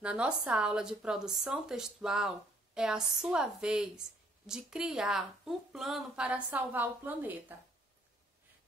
na nossa aula de produção textual, é a sua vez de criar um plano para salvar o planeta.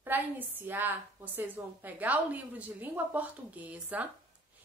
Para iniciar, vocês vão pegar o livro de língua portuguesa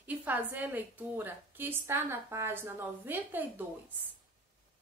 e fazer a leitura que está na página 92,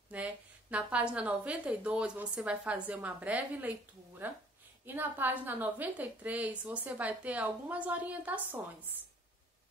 né? Na página 92, você vai fazer uma breve leitura e na página 93 você vai ter algumas orientações.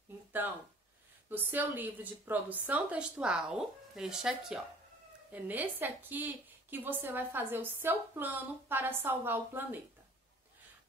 Então, no seu livro de produção textual, deixa aqui, ó. É nesse aqui que você vai fazer o seu plano para salvar o planeta.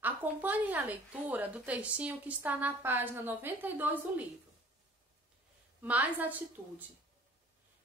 Acompanhe a leitura do textinho que está na página 92 do livro. Mais atitude.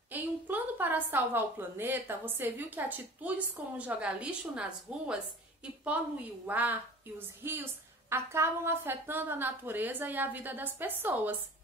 Em um plano para salvar o planeta, você viu que atitudes como jogar lixo nas ruas e poluir o ar e os rios acabam afetando a natureza e a vida das pessoas.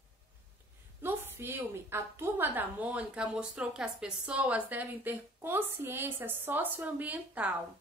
No filme, a turma da Mônica mostrou que as pessoas devem ter consciência socioambiental,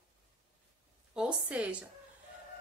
ou seja,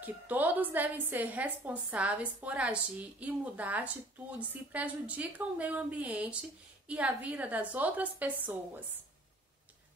que todos devem ser responsáveis por agir e mudar atitudes que prejudicam o meio ambiente e a vida das outras pessoas.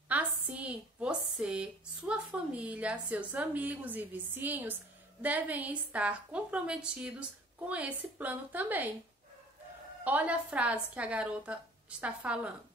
Assim, você, sua família, seus amigos e vizinhos devem estar comprometidos com esse plano também. Olha a frase que a garota está falando.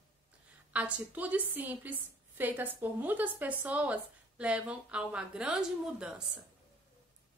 Atitudes simples, feitas por muitas pessoas, levam a uma grande mudança.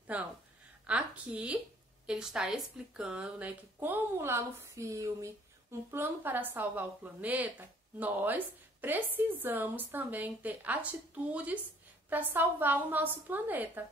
Então, aqui ele está explicando, né, que como lá no filme, um plano para salvar o planeta, nós precisamos também ter atitudes para salvar o nosso planeta.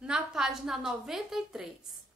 Na página 93.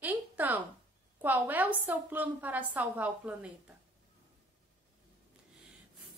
Então, qual é o seu plano para salvar o planeta?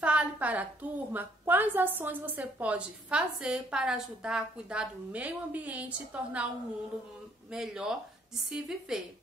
Fale para a turma quais ações você pode fazer para ajudar a cuidar do meio ambiente e tornar o um mundo melhor de se viver,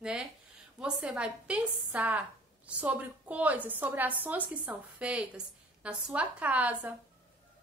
né? Você vai pensar sobre coisas, sobre ações que são feitas na sua casa,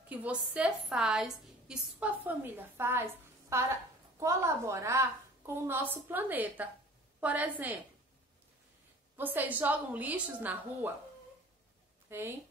que você faz e sua família faz para colaborar com o nosso planeta. Por exemplo, vocês jogam lixos na rua, hein?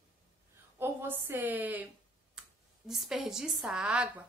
Ou você desperdiça água?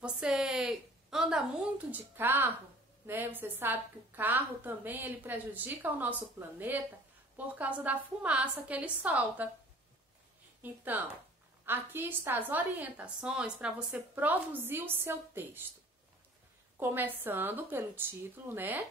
Você anda muito de carro, né? Você sabe que o carro também ele prejudica o nosso planeta por causa da fumaça que ele solta. Então, aqui está as orientações para você produzir o seu texto. Começando pelo título, né?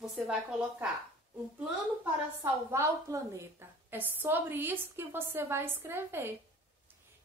Você vai colocar um plano para salvar o planeta. É sobre isso que você vai escrever.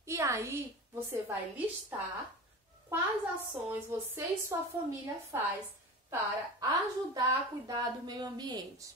E aí você vai listar quais ações você e sua família faz para ajudar a cuidar do meio ambiente.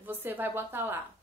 Você vai botar lá.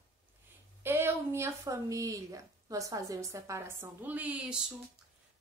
Eu minha família, nós fazemos separação do lixo,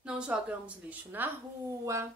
não jogamos lixo na rua,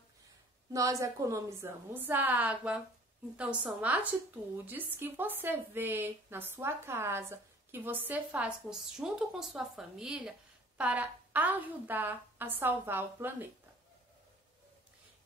nós economizamos água. Então, são atitudes que você vê na sua casa, que você faz junto com sua família para ajudar a salvar o planeta.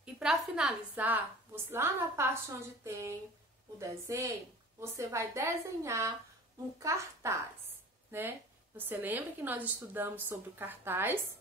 E para finalizar, lá na parte onde tem o desenho, você vai desenhar um cartaz, né? Você lembra que nós estudamos sobre o cartaz?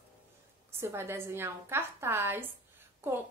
Você vai desenhar um cartaz com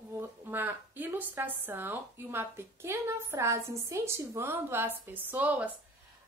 uma ilustração e uma pequena frase incentivando as pessoas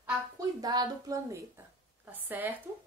a cuidar do planeta, tá certo?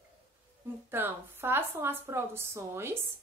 Então, façam as produções,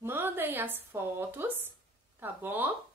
mandem as fotos, tá bom?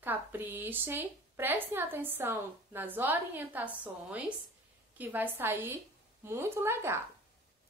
Caprichem, prestem atenção nas orientações, que vai sair muito legal,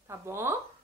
tá bom?